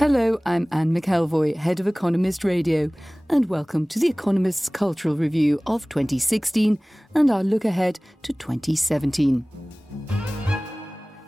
Hello, I'm Anne McElvoy, head of Economist Radio, and welcome to The Economist's Cultural Review of 2016 and our look ahead to 2017.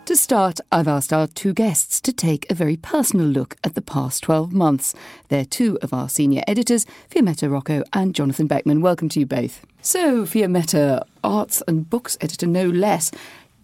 To start, I've asked our two guests to take a very personal look at the past 12 months. They're two of our senior editors, Fiammetta Rocco and Jonathan Beckman. Welcome to you both. So, Fiammetta, arts and books editor no less.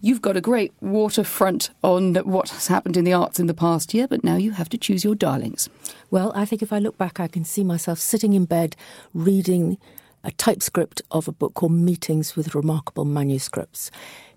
You've got a great waterfront on what has happened in the arts in the past year, but now you have to choose your darlings. Well, I think if I look back, I can see myself sitting in bed reading a typescript of a book called Meetings with Remarkable Manuscripts.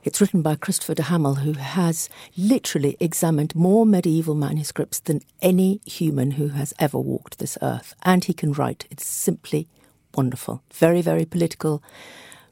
It's written by Christopher de Hamel, who has literally examined more medieval manuscripts than any human who has ever walked this earth. And he can write. It's simply wonderful. Very, very political,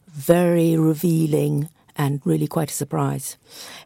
very revealing, and really quite a surprise.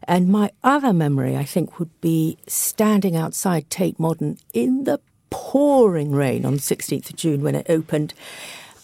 And my other memory, I think, would be standing outside Tate Modern in the pouring rain on the 16th of June when it opened.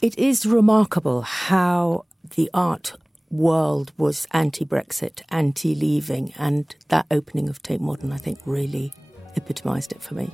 It is remarkable how the art world was anti Brexit, anti leaving, and that opening of Tate Modern, I think, really epitomised it for me.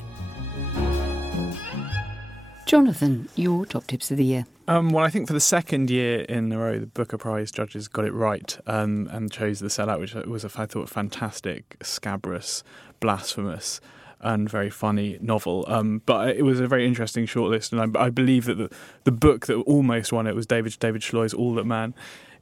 Jonathan, your top tips of the year. Um, well, I think for the second year in a row, the Booker Prize judges got it right um, and chose The Sellout, which was, I thought, a fantastic, scabrous, blasphemous, and very funny novel. Um, but it was a very interesting shortlist, and I, I, believe that the, the book that almost won it was David David Szalay's All That Man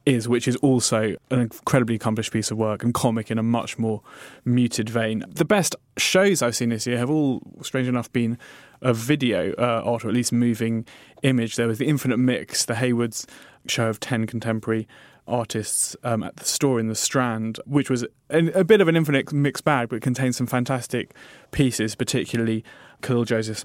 is, which is also an incredibly accomplished piece of work and comic in a much more muted vein. The best shows I've seen this year have all, strange enough, been of video uh, art or at least moving image. There was the Infinite Mix, the Haywards show of 10 contemporary artists um, at the store in the Strand, which was a, a bit of an infinite mixed bag, but contained some fantastic pieces, particularly Kahlil Joseph's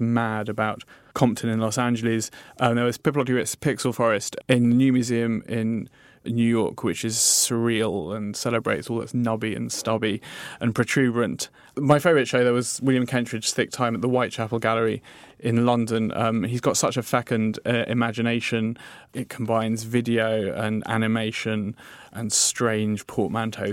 Mad about Compton in Los Angeles. Um, there was Pippi Pixel Forest in the New Museum in New York, which is surreal and celebrates all that's nubby and stubby and protuberant. My favourite show there was William Kentridge's Thick Time at the Whitechapel Gallery in London. Um, he's got such a fecund uh, imagination. It combines video and animation and strange portmanteau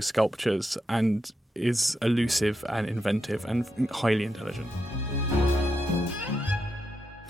sculptures and is elusive and inventive and highly intelligent.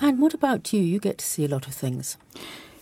And what about you? You get to see a lot of things.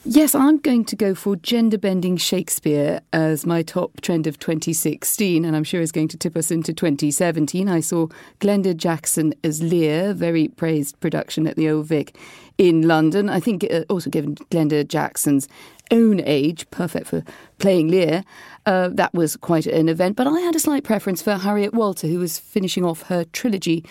Yes, I'm going to go for gender bending Shakespeare as my top trend of 2016, and I'm sure is going to tip us into 2017. I saw Glenda Jackson as Lear, very praised production at the Old Vic in London. I think uh, also given Glenda Jackson's own age, perfect for playing Lear. Uh, that was quite an event. But I had a slight preference for Harriet Walter, who was finishing off her trilogy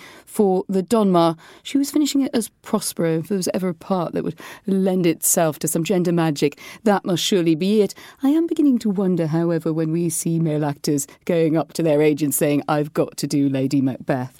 for the Donmar. She was finishing it as Prospero. If there was ever a part that would lend itself to some gender magic, that must surely be it. I am beginning to wonder, however, when we see male actors going up to their agents saying, I've got to do Lady Macbeth.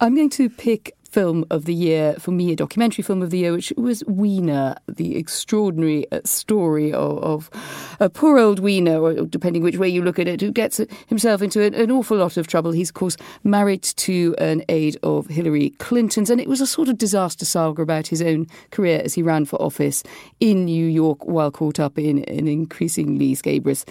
I'm going to pick film of the year, for me, a documentary film of the year, which was Weiner, the extraordinary uh, story of, of a poor old Weiner, or depending which way you look at it, who gets himself into an, an, awful lot of trouble. He's, of course, married to an aide of Hillary Clinton's, and it was a sort of disaster saga about his own career as he ran for office in New York while caught up in an increasingly scabrous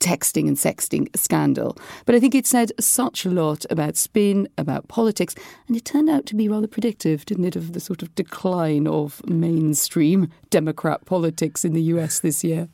texting and sexting scandal. But I think it said such a lot about spin, about politics, and it turned out to be rather predictive, didn't it, of the sort of decline of mainstream Democrat politics in the US this year?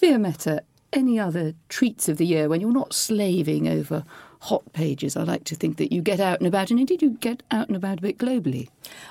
Fiammetta, any other treats of the year when you're not slaving over hot pages. I like to think that you get out and about, and indeed you get out and about a bit globally.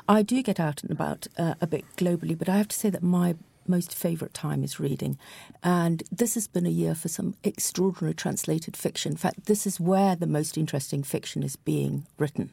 I do get out and about uh, a bit globally, but I have to say that my most favourite time is reading. And this has been a year for some extraordinary translated fiction. In fact, this is where the most interesting fiction is being written.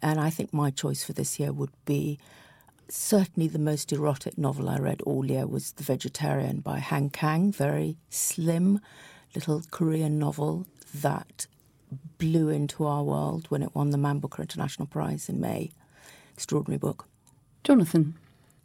And I think my choice for this year would be certainly the most erotic novel I read all year was The Vegetarian by Han Kang. Very slim, little Korean novel that blew into our world when it won the Man Booker International Prize in May. Extraordinary book. Jonathan,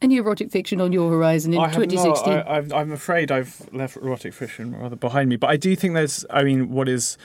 any erotic fiction on your horizon in I 2016? Not, I, I'm afraid I've left erotic fiction rather behind me, but I do think there's. I mean, what is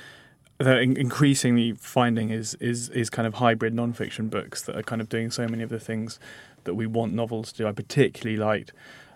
the increasingly finding is is is kind of hybrid non-fiction books that are kind of doing so many of the things that we want novels to do. I particularly liked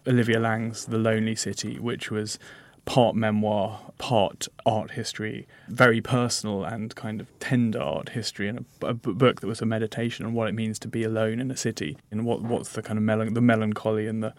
Olivia Laing's The Lonely City, which was part memoir, part art history, very personal and kind of tender art history, and a book that was a meditation on what it means to be alone in a city and what what's the kind of the melancholy and the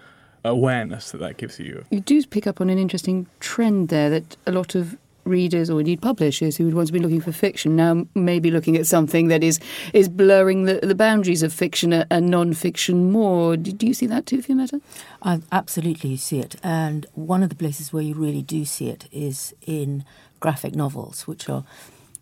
awareness that that gives you. You do pick up on an interesting trend there that a lot of readers or indeed publishers who would once been looking for fiction now may be looking at something that is is blurring the, the boundaries of fiction and non-fiction more. Do, do you see that too, Fiammetta? I absolutely see it. And one of the places where you really do see it is in graphic novels, which are,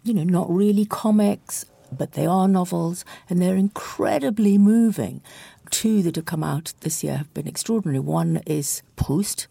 you know, not really comics, but they are novels, and they're incredibly moving. Two that have come out this year have been extraordinary. One is Proust,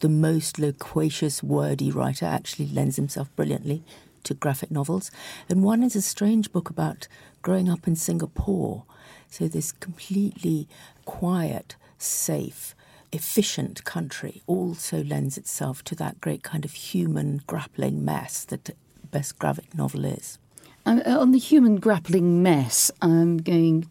the most loquacious, wordy writer, actually lends himself brilliantly to graphic novels. And one is a strange book about growing up in Singapore. So, this completely quiet, safe, efficient country also lends itself to that great kind of human grappling mess that best graphic novel is. Um, on the human grappling mess, I'm going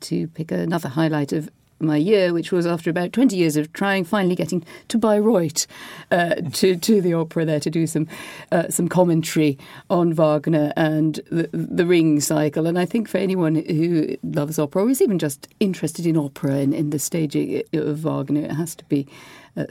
to pick another highlight of my year, which was after about 20 years of trying, finally getting to Bayreuth, uh, to, to the opera there to do some uh, some commentary on Wagner and the, the Ring cycle. And I think for anyone who loves opera or is even just interested in opera and in the staging of Wagner, it has to be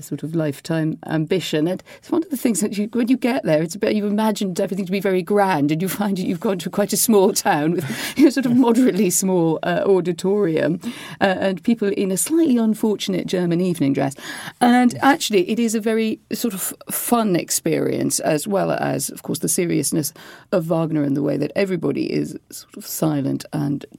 sort of lifetime ambition. And it's one of the things that you, when you get there, it's about, you've imagined everything to be very grand, and you find you've gone to quite a small town with you know, sort of moderately small uh, auditorium uh, and people in a slightly unfortunate German evening dress. And actually, it is a very sort of fun experience, as well as, of course, the seriousness of Wagner and the way that everybody is sort of silent and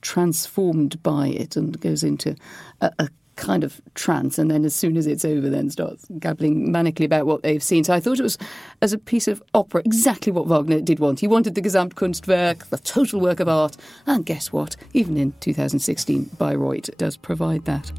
transformed by it and goes into a, a kind of trance and then as soon as it's over then starts gabbling manically about what they've seen. So i thought it was as a piece of opera exactly what wagner did want. He wanted the gesamtkunstwerk the total work of art. And guess what? Even in 2016 bayreuth does provide that.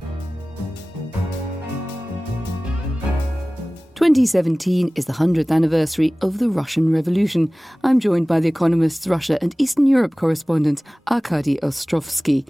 2017 is the 100th anniversary of the Russian Revolution. I'm joined by The Economist's Russia and Eastern Europe correspondent Arkady Ostrovsky.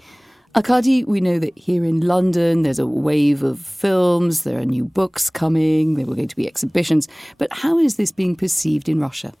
Arkady, we know that here in London there's a wave of films, there are new books coming, there were going to be exhibitions. But how is this being perceived in Russia?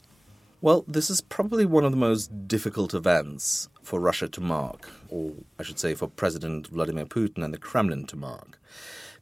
Well, this is probably one of the most difficult events for Russia to mark, or I should say for President Vladimir Putin and the Kremlin to mark.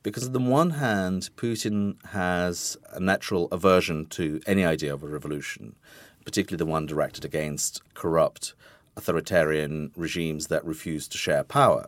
Because on the one hand, Putin has a natural aversion to any idea of a revolution, particularly the one directed against corrupt authoritarian regimes that refuse to share power.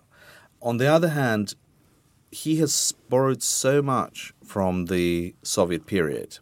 On the other hand, he has borrowed so much from the Soviet period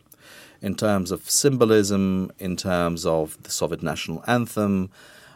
in terms of symbolism, in terms of the Soviet national anthem,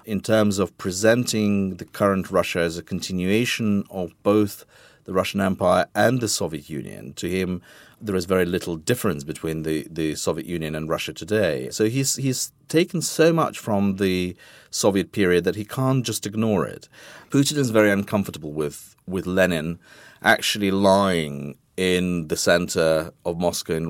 in terms of presenting the current Russia as a continuation of both the Russian Empire and the Soviet Union. To him, there is very little difference between the, the Soviet Union and Russia today. So he's he's taken so much from the Soviet period that he can't just ignore it. Putin is very uncomfortable with with Lenin actually lying in the center of Moscow in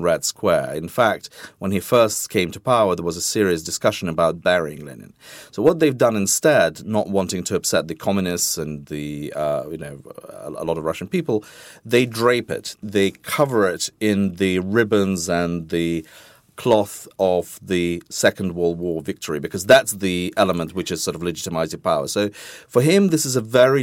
Red Square. In fact, when he first came to power, there was a serious discussion about burying Lenin. So what they've done instead, not wanting to upset the communists and the uh, you know a, lot of Russian people, they drape it, they cover it in the ribbons and the cloth of the Second World War victory because that's the element which has sort of legitimized power. So for him, this is a very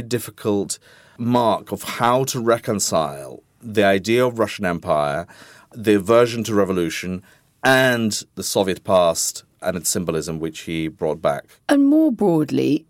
difficult mark of how to reconcile the idea of Russian Empire, the aversion to revolution, and the Soviet past and its symbolism, which he brought back. And more broadly,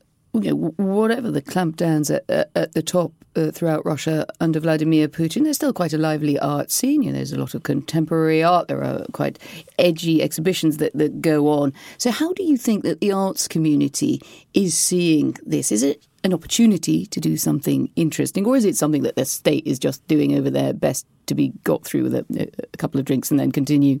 you know, whatever the clampdowns at, at, at the top uh, throughout Russia under Vladimir Putin, there's still quite a lively art scene. You know, there's a lot of contemporary art. There are quite edgy exhibitions that, that go on. So, how do you think that the arts community is seeing this? Is it an opportunity to do something interesting, or is it something that the state is just doing over their best to be got through with a, a couple of drinks and then continue?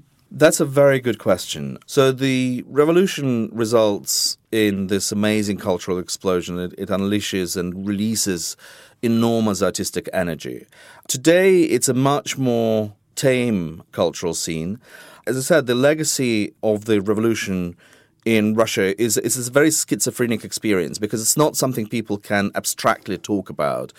That's a very good question. So the revolution results in this amazing cultural explosion. It, it, unleashes and releases enormous artistic energy. Today, it's a much more tame cultural scene. As I said, the legacy of the revolution in Russia is is a very schizophrenic experience because it's not something people can abstractly talk about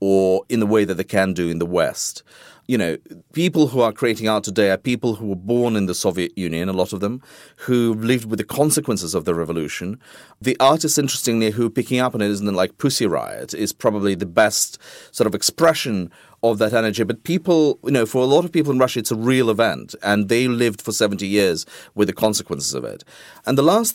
or in the way that they can do in the West you know, people who are creating art today are people who were born in the Soviet Union, a lot of them, who lived with the consequences of the revolution. The artists, interestingly, who are picking up on it, isn't like Pussy Riot, is probably the best sort of expression of that energy. But people, you know, for a lot of people in Russia, it's a real event, and they lived for 70 years with the consequences of it. And the last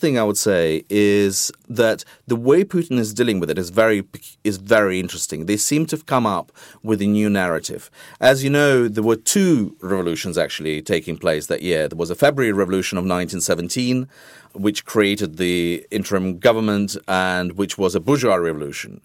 thing I would say is that the way Putin is dealing with it is very is very interesting. They seem to have come up with a new narrative. As you know, there were two revolutions actually taking place that year. There was a February Revolution of 1917 which created the interim government and which was a bourgeois revolution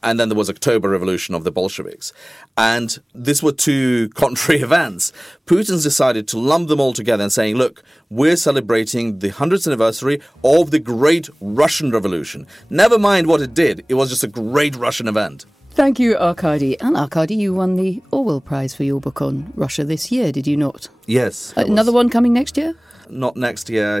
and then there was October Revolution of the Bolsheviks. And these were two contrary events. Putin's decided to lump them all together and saying, look, we're celebrating the 100th anniversary of the Great Russian Revolution. Never mind what it did, it was just a great Russian event. Thank you, Arkady. And Arkady, you won the Orwell Prize for your book on Russia this year, did you not? Yes. Uh, another one coming next year? Not next year. I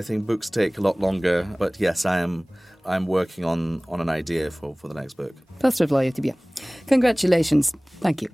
think books take a lot longer. But yes, I am I'm working on, on an idea for, for the next book. Pastor of luck to. Congratulations. Thank you.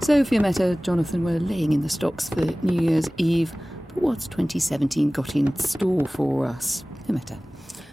So Fiammetta, Jonathan were laying in the stocks for New Year's Eve, but what's 2017 got in store for us? Fiammetta.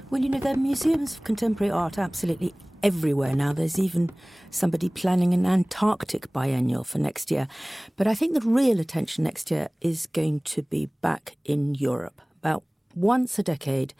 Well, you know, there are museums of contemporary art absolutely everywhere now. There's even somebody planning an Antarctic biennial for next year. But I think the real attention next year is going to be back in Europe. About once a decade,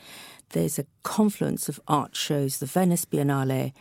there's a confluence of art shows the Venice Biennale,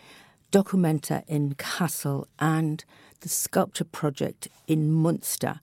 Documenta in Kassel, and the Sculpture Project in Munster.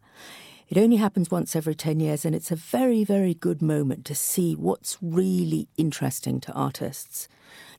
It only happens once every 10 years, and it's a very, very good moment to see what's really interesting to artists.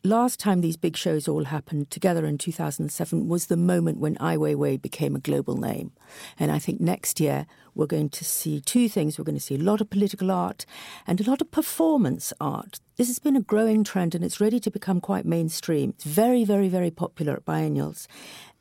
Last time these big shows all happened together in 2007 was the moment when Ai Weiwei became a global name. And I think next year we're going to see two things. We're going to see a lot of political art and a lot of performance art. This has been a growing trend and it's ready to become quite mainstream. It's very, very, very popular at biennials.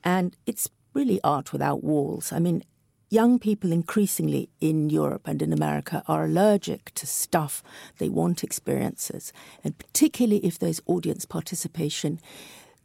And it's really art without walls. I mean, young people increasingly in Europe and in America are allergic to stuff. They want experiences. And particularly if there's audience participation,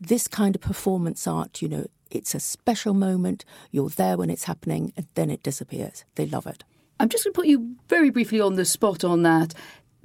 this kind of performance art, you know, it's a special moment. You're there when it's happening, and then it disappears. They love it. I'm just going to put you very briefly on the spot on that.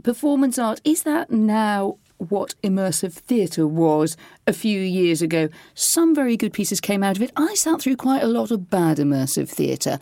Performance art, is that now what immersive theatre was a few years ago. Some very good pieces came out of it. I sat through quite a lot of bad immersive theatre.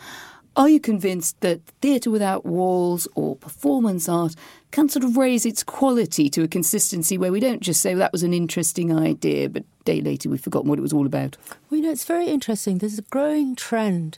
Are you convinced that theatre without walls or performance art can sort of raise its quality to a consistency where we don't just say well, that was an interesting idea, but a day later we've forgotten what it was all about? Well, you know, it's very interesting. There's a growing trend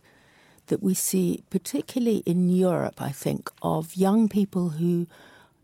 that we see, particularly in Europe, I think, of young people who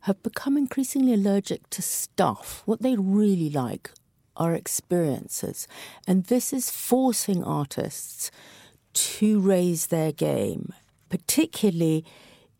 have become increasingly allergic to stuff. What they really like are experiences. And this is forcing artists to raise their game, particularly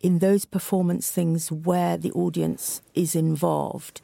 in those performance things where the audience is involved.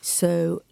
So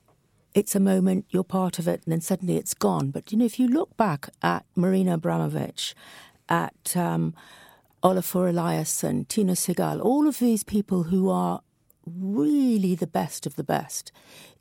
it's a moment, you're part of it, and then suddenly it's gone. But you know, if you look back at Marina Abramovic, at um, Olafur Eliasson, Tino Sehgal, all of these people who are really the best of the best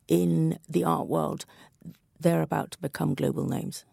in the art world, they're about to become global names.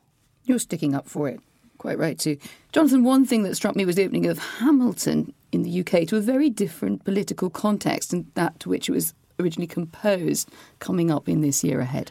You're sticking up for it. Quite right, too. Jonathan, one thing that struck me was the opening of Hamilton in the UK to a very different political context and that to which it was originally composed coming up in this year ahead.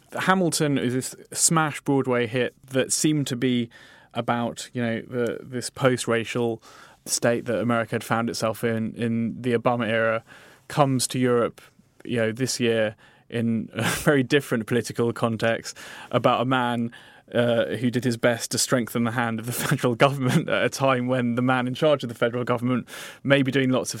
Hamilton is this smash Broadway hit that seemed to be about, you know, the, this post-racial state that America had found itself in in the Obama era comes to Europe, you know, this year in a very different political context about a man uh, who did his best to strengthen the hand of the federal government at a time when the man in charge of the federal government may be doing lots of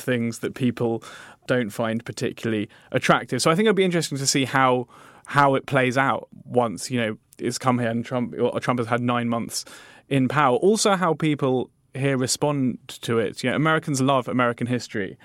things that people don't find particularly attractive. So I think it'll be interesting to see how how it plays out once you know it's come here and Trump or Trump has had nine months in power. Also, how people here respond to it. You know, Americans love American history.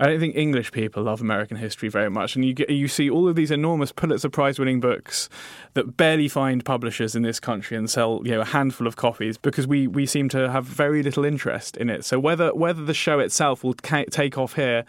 I don't think English people love American history very much, and you get, you see all of these enormous Pulitzer Prize winning books that barely find publishers in this country and sell you know a handful of copies because we, we seem to have very little interest in it. So whether whether the show itself will take off here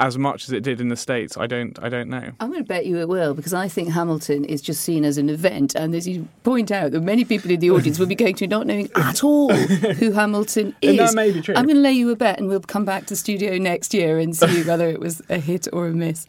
as much as it did in the states. I don't. I don't know. I'm going to bet you it will because I think Hamilton is just seen as an event, and as you point out, that many people in the audience will be going to not knowing at all who Hamilton is. that may be true. I'm going to lay you a bet, and we'll come back to studio next year and see whether it was a hit or a miss.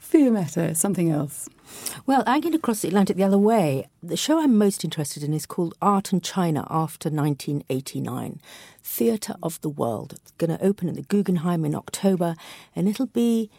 Fiammetta, something else. Well, I'm going to cross the Atlantic the other way. The show I'm most interested in is called Art and China After 1989 Theatre of the World. It's going to open at the Guggenheim in October, and it'll be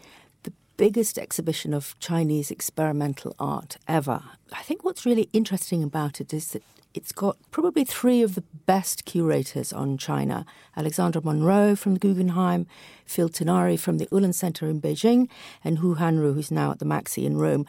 the biggest exhibition of Chinese experimental art ever. I think what's really interesting about it is that it's got probably three of the best curators on China Alexandra Munroe from Guggenheim, Phil Tinari from the Ullens Center in Beijing, and Hou Hanru, who's now at the MAXXI in Rome.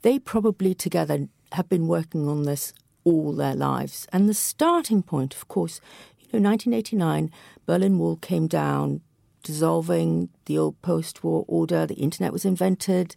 They probably together have been working on this all their lives. And the starting point, of course, you know, 1989, Berlin Wall came down, dissolving the old post war order. The internet was invented,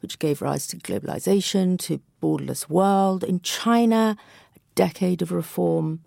which gave rise to globalization, to borderless world. In China, decade of reform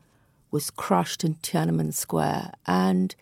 was crushed in Tiananmen Square. And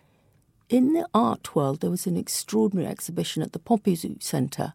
in the art world, there was an extraordinary exhibition at the Pompidou Center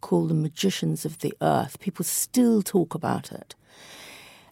called The Magicians of the Earth. People still talk about it.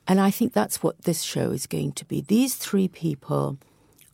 And I think that's what this show is going to be. These three people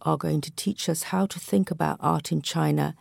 are going to teach us how to think about art in China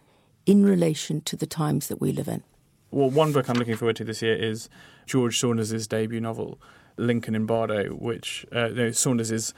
in relation to the times that we live in. Well, one book I'm looking forward to this year is George Saunders' debut novel, Lincoln in Bardo, which uh, no, Saunders is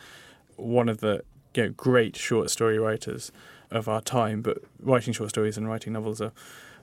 one of the you know, great short story writers of our time, but writing short stories and writing novels are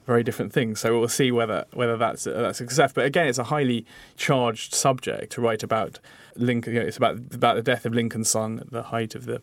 very different things. So we'll see whether whether that's uh, that's a success. But again, it's a highly charged subject to write about Lincoln. You know, it's about about the death of Lincoln's son at the height of the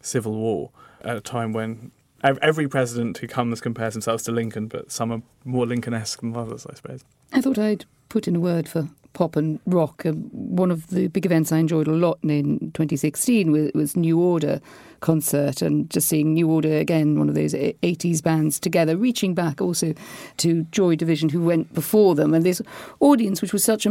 Civil War, at a time when every president who comes compares themselves to Lincoln, but some are more Lincoln-esque than others, I suppose. I thought I'd put in a word for pop and rock. Um, one of the big events I enjoyed a lot in 2016 was, was New Order concert and just seeing New Order again, one of those 80s bands together, reaching back also to Joy Division who went before them. And this audience, which was such a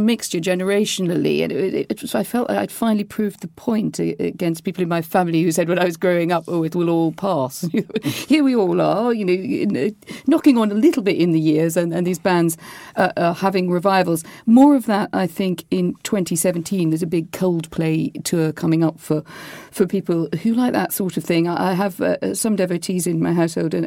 mixture generationally, and it, it was, I felt I'd finally proved the point against people in my family who said when I was growing up, oh, it will all pass. Here we all are, you know, knocking on a little bit in the years, and, and these bands uh, are having revivals. More of that, I think, in 2017. There's a big Coldplay tour coming up for, for people who like that sort of thing. I have uh, some devotees in my household and,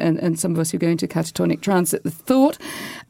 and, and, some of us who go into catatonic trance at the thought,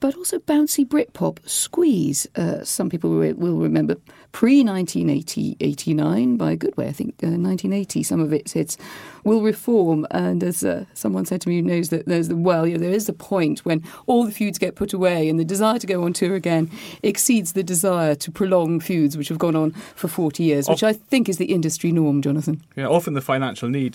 but also bouncy Britpop, Squeeze. Uh, some people will remember pre 1989 by a good way, I think uh, 1980, some of its hits will reform. And as uh, someone said to me who knows that there's the well, you know, there is a point when all the feuds get put away and the desire to go on tour again exceeds the desire to prolong feuds which have gone on for 40 years, which I think is the industry norm, Jonathan. Yeah, often the financial need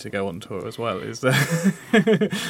to go on tour as well is there.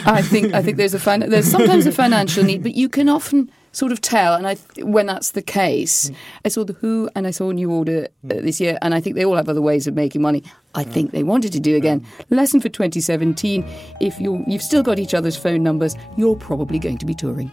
I think I think there's a fin- there's sometimes a financial need, but you can often sort of tell. And I, when that's the case, mm. I saw the Who and I saw New Order uh, mm. this year, and I think they all have other ways of making money. I mm. think they wanted to do again. Lesson for 2017: If you you've still got each other's phone numbers, you're probably going to be touring.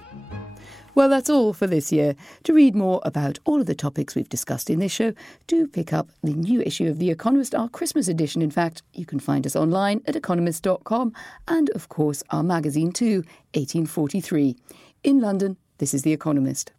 Well, that's all for this year. To read more about all of the topics we've discussed in this show, do pick up the new issue of The Economist, our Christmas edition. In fact, you can find us online at economist.com and, of course, our magazine too, 1843. In London, this is The Economist.